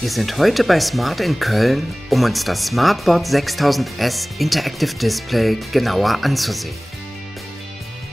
Wir sind heute bei Smart in Köln, um uns das Smartboard 6000S Interactive Display genauer anzusehen.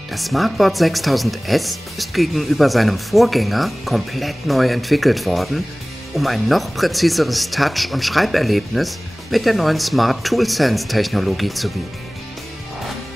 Das Smartboard 6000S ist gegenüber seinem Vorgänger komplett neu entwickelt worden, um ein noch präziseres Touch- und Schreiberlebnis mit der neuen Smart ToolSense Technologie zu bieten.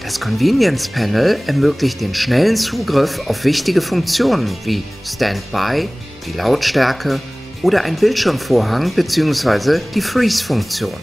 Das Convenience Panel ermöglicht den schnellen Zugriff auf wichtige Funktionen wie Standby, die Lautstärke oder ein Bildschirmvorhang bzw. die Freeze-Funktion.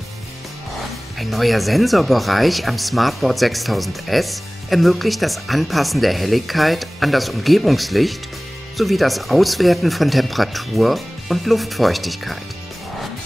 Ein neuer Sensorbereich am Smartboard 6000S ermöglicht das Anpassen der Helligkeit an das Umgebungslicht sowie das Auswerten von Temperatur und Luftfeuchtigkeit.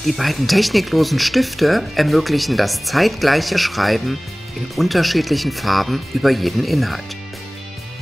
Die beiden techniklosen Stifte ermöglichen das zeitgleiche Schreiben in unterschiedlichen Farben über jeden Inhalt.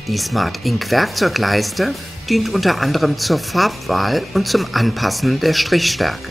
Die Smart Ink Werkzeugleiste dient unter anderem zur Farbwahl und zum Anpassen der Strichstärke.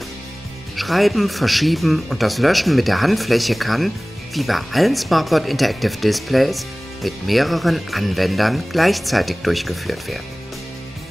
Schreiben, Verschieben und das Löschen mit der Handfläche kann, wie bei allen Smartboard Interactive Displays, mit mehreren Anwendern gleichzeitig durchgeführt werden.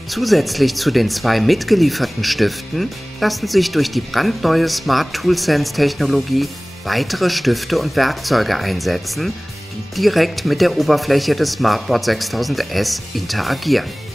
Zusätzlich zu den zwei mitgelieferten Stiften lassen sich durch die brandneue Smart ToolSense Technologie weitere Stifte und Werkzeuge einsetzen, die direkt mit der Oberfläche des Smartboard 6000S interagieren.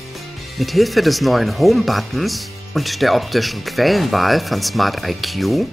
Mit Hilfe des neuen Home-Buttons und der optischen Quellenwahl von Smart IQ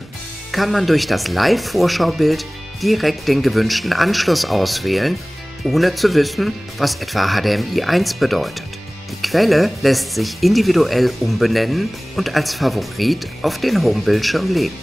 kann man durch das Live-Vorschaubild direkt den gewünschten Anschluss auswählen, ohne zu wissen, was etwa HDMI 1 bedeutet. Die Quelle lässt sich individuell umbenennen und als Favorit auf den Home-Bildschirm legen.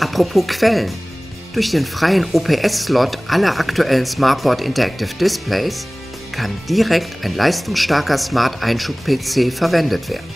Apropos Quellen. Durch den freien OPS-Slot aller aktuellen Smartboard Interactive Displays kann direkt ein leistungsstarker Smart-Einschub-PC verwendet werden.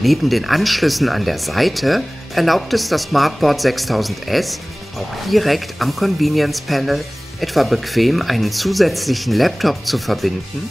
Neben den Anschlüssen an der Seite erlaubt es das Smartboard 6000S auch direkt am Convenience Panel etwa bequem einen zusätzlichen Laptop zu verbinden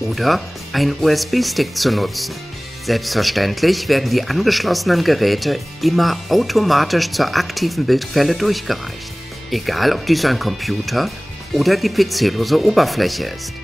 oder einen USB-Stick zu nutzen. Selbstverständlich werden die angeschlossenen Geräte immer automatisch zur aktiven Bildquelle durchgereicht, egal ob dies ein Computer oder die PC-lose Oberfläche ist.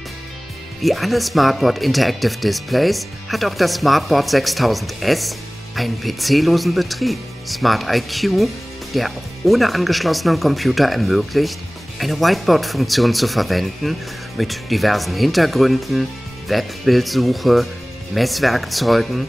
Wie alle Smartboard Interactive Displays hat auch das Smartboard 6000S einen PC-losen Betrieb, Smart IQ, der auch ohne angeschlossenen Computer ermöglicht, eine Whiteboard-Funktion zu verwenden mit diversen Hintergründen, Webbildsuche, Messwerkzeugen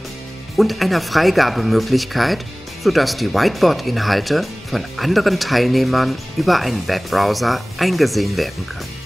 und einer Freigabemöglichkeit, sodass die Whiteboard-Inhalte von anderen Teilnehmern über einen Webbrowser eingesehen werden können.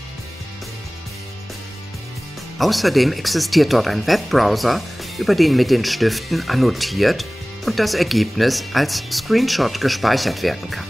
Außerdem existiert dort ein Webbrowser, über den mit den Stiften annotiert und das Ergebnis als Screenshot gespeichert werden kann.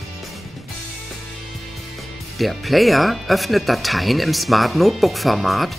Der Player öffnet Dateien im Smart Notebook Format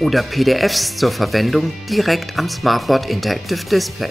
oder PDFs zur Verwendung direkt am Smartboard Interactive Display.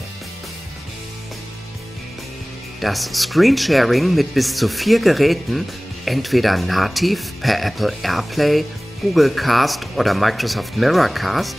Das Screensharing mit bis zu vier Geräten, entweder nativ per Apple AirPlay Google Cast oder Microsoft Mirrorcast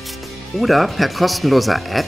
oder per kostenloser App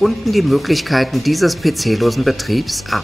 runden die Möglichkeiten dieses PC-losen Betriebs ab.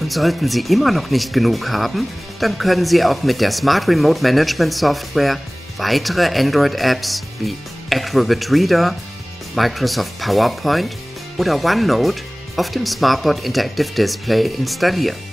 Und sollten Sie immer noch nicht genug haben, dann können Sie auch mit der Smart Remote Management Software weitere Android-Apps wie Acrobat Reader, Microsoft PowerPoint oder OneNote auf dem Smartboard Interactive Display installieren.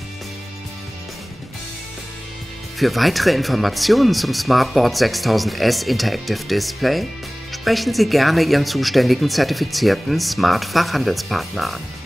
Für weitere Informationen zum Smartboard 6000S Interactive Display sprechen Sie gerne Ihren zuständigen zertifizierten Smart Fachhandelspartner an.